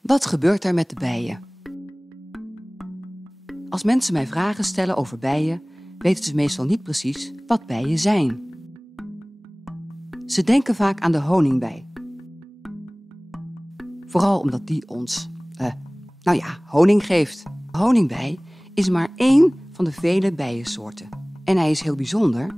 Wat gebeurt er met de bijen? Als mensen mij vragen stellen over bijen, weten ze meestal niet precies wat bijen zijn. Ze denken vaak aan de honingbij. Vooral omdat die ons, uh, nou ja, honing geeft. Honingbij is maar één van de vele bijensoorten. En hij is heel bijzonder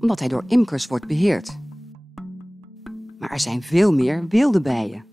omdat hij door imkers wordt beheerd. Maar er zijn veel meer wilde bijen.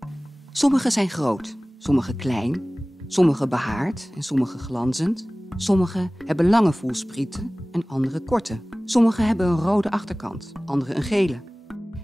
Sommige zijn groot, sommige klein, sommige behaard en sommige glanzend. Sommige hebben lange voelsprieten en andere korte. Sommige hebben een rode achterkant, andere een gele.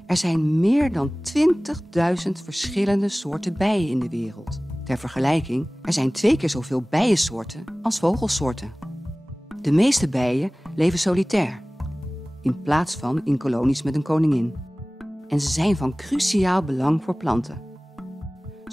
Er zijn meer dan 20.000 verschillende soorten bijen in de wereld. Ter vergelijking, er zijn twee keer zoveel bijensoorten als vogelsoorten. De meeste bijen leven solitair, in plaats van in kolonies met een koningin. En ze zijn van cruciaal belang voor planten.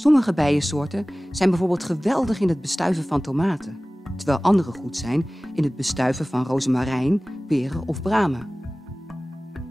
Sommige bijensoorten zijn bijvoorbeeld geweldig in het bestuiven van tomaten, terwijl andere goed zijn in het bestuiven van rozemarijn, peren of bramen.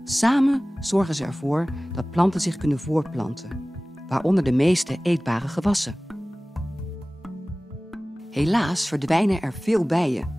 Samen zorgen ze ervoor dat planten zich kunnen voortplanten, waaronder de meeste eetbare gewassen. Helaas verdwijnen er veel bijen.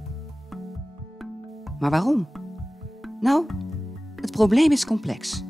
Maar waarom? Nou, het probleem is complex.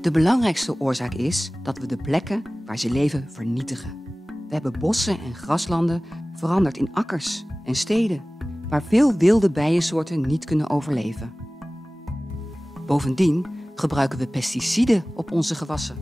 De belangrijkste oorzaak is dat we de plekken waar ze leven vernietigen. We hebben bossen en graslanden veranderd in akkers en steden, waar veel wilde bijensoorten niet kunnen overleven. Bovendien gebruiken we pesticiden op onze gewassen,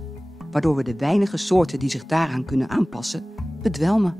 waardoor we de weinige soorten die zich daaraan kunnen aanpassen, bedwelmen.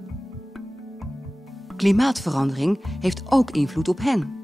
Klimaatverandering heeft ook invloed op hen.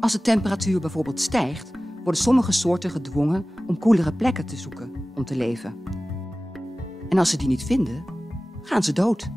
Als de temperatuur bijvoorbeeld stijgt, worden sommige soorten gedwongen om koelere plekken te zoeken om te leven. En als ze die niet vinden, gaan ze dood.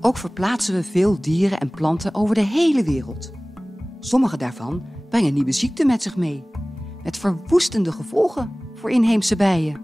Ook verplaatsen we veel dieren en planten over de hele wereld. Sommige daarvan brengen nieuwe ziekten met zich mee, met verwoestende gevolgen voor inheemse bijen.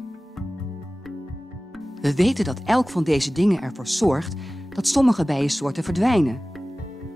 We weten dat elk van deze dingen ervoor zorgt dat sommige bijensoorten verdwijnen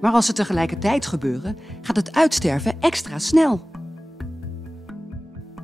maar als ze tegelijkertijd gebeuren, gaat het uitsterven extra snel.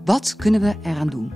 Wat kunnen we eraan doen?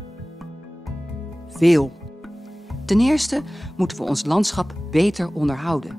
Veel. Ten eerste moeten we ons landschap beter onderhouden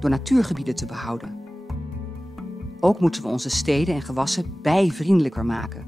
door natuurgebieden te behouden. Ook moeten we onze steden en gewassen bijvriendelijker maken.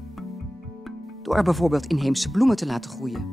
Door er bijvoorbeeld inheemse bloemen te laten groeien.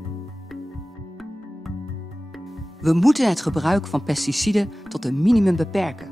We moeten het gebruik van pesticiden tot een minimum beperken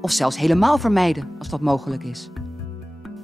of zelfs helemaal vermijden als dat mogelijk is.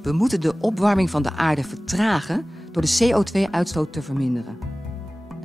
We moeten de opwarming van de aarde vertragen door de CO2-uitstoot te verminderen.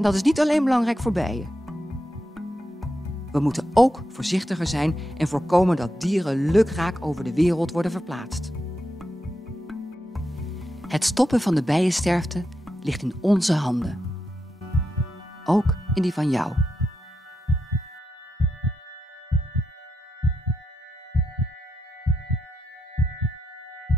En dat is niet alleen belangrijk voor bijen. We moeten ook voorzichtiger zijn en voorkomen dat dieren lukraak over de wereld worden verplaatst. Het stoppen van de bijensterfte ligt in onze handen. Ook in die van jou.